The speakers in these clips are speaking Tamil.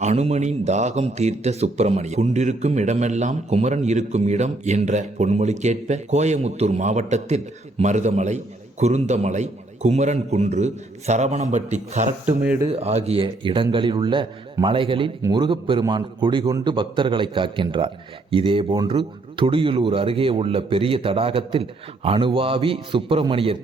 அனுமனின் தாகம் தீர்த்த சுப்பிரமணியன் குன்றிருக்கும் இடமெல்லாம் குமரன் இருக்கும் இடம் என்ற பொன்மொழிக்கேற்ப கோயமுத்தூர் மாவட்டத்தில் மருதமலை குருந்தமலை குமரன் குன்று சரவணம்பட்டி கரட்டுமேடு ஆகிய இடங்களில் உள்ள மலைகளில் முருகப்பெருமான் குடிகொண்டு பக்தர்களை காக்கின்றார். இதேபோன்று துடியலூர் அருகே உள்ள பெரிய தடாகத்தில் அணுவாவி சுப்பிரமணியர்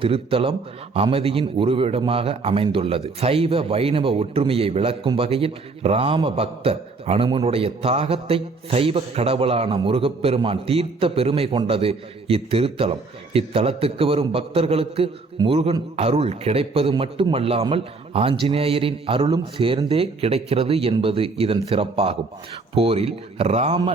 திருத்தலம் அமைதியின் உருவிடமாக அமைந்துள்ளது. சைவ வைணவ ஒற்றுமையை விளக்கும் வகையில் ராம பக்தர் அனுமனுடைய தாகத்தை சைவ கடவுளான முருகப்பெருமான் தீர்த்த பெருமை கொண்டது இத்திருத்தலம். இத்தலத்துக்கு வரும் பக்தர்களுக்கு முருகன் அருள் கிடைப்பது மட்டுமல்லாமல் ஆஞ்சநேயரின் அருளும் சேர்ந்தே கிடைக்கிறது என்பது இதன் சிறப்பாகும். போரில் ராம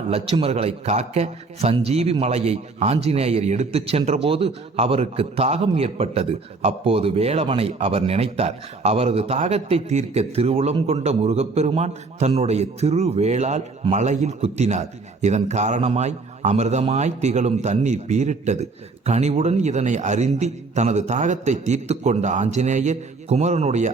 லட்சுமர்களை காக்க சஞ்சீவி மலையை ஆஞ்சநேயர் எடுத்துச் சென்றபோது அவருக்கு தாகம் ஏற்பட்டது. அப்போது வேளவனை அவர் நினைத்தார் அவரது தாகத்தை தீர்க்க திருவுளம் கொண்ட முருகப்பெருமான் தன்னுடைய திருவேளால் மலையில் குத்தினார். இதன் காரணமாய் அமிர்தமாய் திகழும் தண்ணீர் பீரிட்டது கனிவுடன் இதனை அறிந்தி தனது தாகத்தை தீர்த்து கொண்ட ஆஞ்சநேயர் குமரனுடைய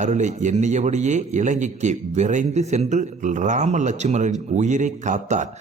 அருளை எண்ணியபடியே இலங்கைக்கு விரைந்து சென்று ராமலட்சுமணரின் உயிரை காத்தார்.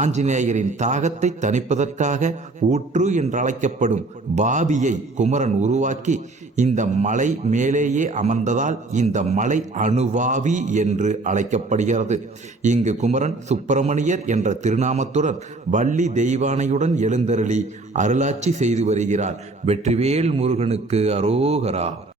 ஆஞ்சநேயரின் தாகத்தை தணிப்பதற்காக ஊற்று என்றழைக்கப்படும் பாபியை குமரன் உருவாக்கி இந்த மலை மேலேயே அமர்ந்ததால் இந்த மலை அணுவாவி என்று அழைக்கப்படுகிறது. இங்கு குமரன் சுப்பிரமணியர் என்ற திருநாமத்துடன் வள்ளி தெய்வானையுடன் எழுந்தருளி அருளாட்சி செய்து வருகிறார். வெற்றிவேல் முருகனுக்கு அரோகரா.